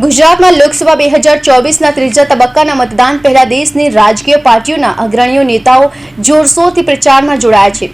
ગુજરાતમાં લોકસભા બે હજાર ચોવીસના ત્રીજા તબક્કાના મતદાન પહેલા દેશની રાજકીય પાર્ટીઓના અગ્રણીઓ નેતાઓ જોરશોરથી પ્રચારમાં જોડાયા છે.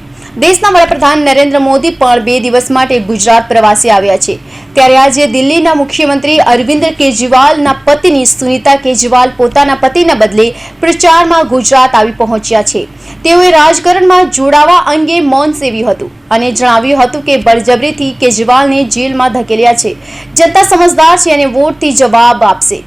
દેશના વડાપ્રધાન નરેન્દ્ર મોદી પણ બે દિવસ માટે ગુજરાત પ્રવાસે આવ્યા છે. ત્યારે આજે દિલ્હીના મુખ્યમંત્રી અરવિંદ કેજરીવાલના પત્ની સુનીતા કેજરીવાલ પોતાના પતિના બદલે પ્રચારમાં ગુજરાત આવી પહોંચ્યા છે. તેઓએ રાજકારણમાં જોડાવા અંગે મૌન સેવ્યું હતું અને જણાવ્યું હતું કે બળજબરીથી કેજરીવાલને જેલમાં ધકેલ્યા છે. જનતા સમજદાર છે અને વોટથી જવાબ આપશે.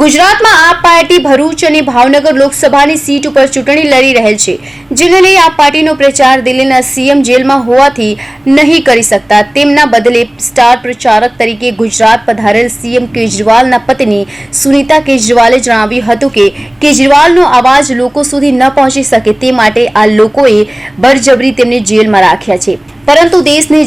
ગુજરાતમાં આપ પાર્ટી ભરૂચ અને ભાવનગર લોકસભાની સીટ ઉપર ચૂંટણી લડી રહેલ છે. જેને લઈ આપ પાર્ટીનો પ્રચાર દિલ્હીના સીએમ જેલમાં હોવાથી નહીં કરી શકતા. તેમના બદલે સ્ટાર પ્રચારક તરીકે ગુજરાત પધારેલ સીએમ કેજરીવાલના પત્ની સુનીતા કેજરીવાલે જણાવ્યું હતું કે, કેજરીવાલનો અવાજ લોકો સુધી ન પહોંચી શકે તે માટે આ લોકોએ બળજબરી તેમને જેલમાં રાખ્યા છે. પરંતુ દેશની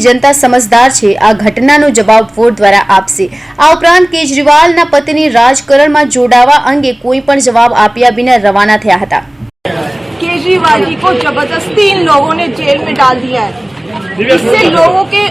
જનતા સમજદાર છે આ ઘટનાનો જવાબ વોટ દ્વારા આપશે આ ઉપરાંત કેજરીવાલના પત્ની રાજકારણમાં જોડાવા અંગે કોઈ પણ જવાબ આપ્યા વિના રવાના થયા હતા केजरीवाल जी को जबरदस्ती इन लोगों ने जेल में डाल दिया है इससे लोगों के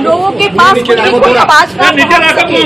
लोगों के पास कोई कोई आवाज ना पहुंच सके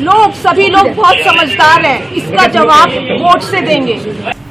लोग सभी लोग बहुत समझदार हैं इसका जवाब वोट से देंगे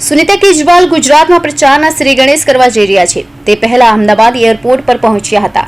સુનીતા કેજરીવાલ ગુજરાતમાં પ્રચારના શ્રી ગણેશ કરવા જઈ રહ્યા છે. તે પહેલા અમદાવાદ એરપોર્ટ પર પહોંચ્યા હતા.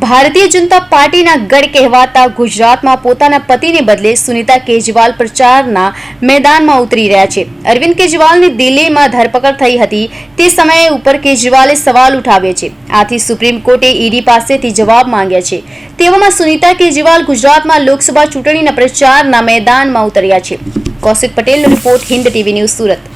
ભારતીય જનતા પાર્ટીના ગઢ કહેવાતા ગુજરાતમાં પોતાના પતિને બદલે સુનીતા કેજરીવાલ પ્રચારના મેદાનમાં ઉતરી રહ્યા છે. અરવિંદ કેજરીવાલની દિલ્હીમાં ધરપકડ થઈ હતી. તે સમયે ઉપર કેજરીવાલે સવાલ ઉઠાવ્યો છે. આથી સુપ્રીમ કોર્ટે ઈડી પાસેથી જવાબ માંગ્યા છે. તેવામાં સુનીતા કેજરીવાલ ગુજરાતમાં લોકસભા ચૂંટણીના પ્રચારના મેદાનમાં ઉતર્યા છે. કૌશિક પટેલનો report Hind TV news Surat.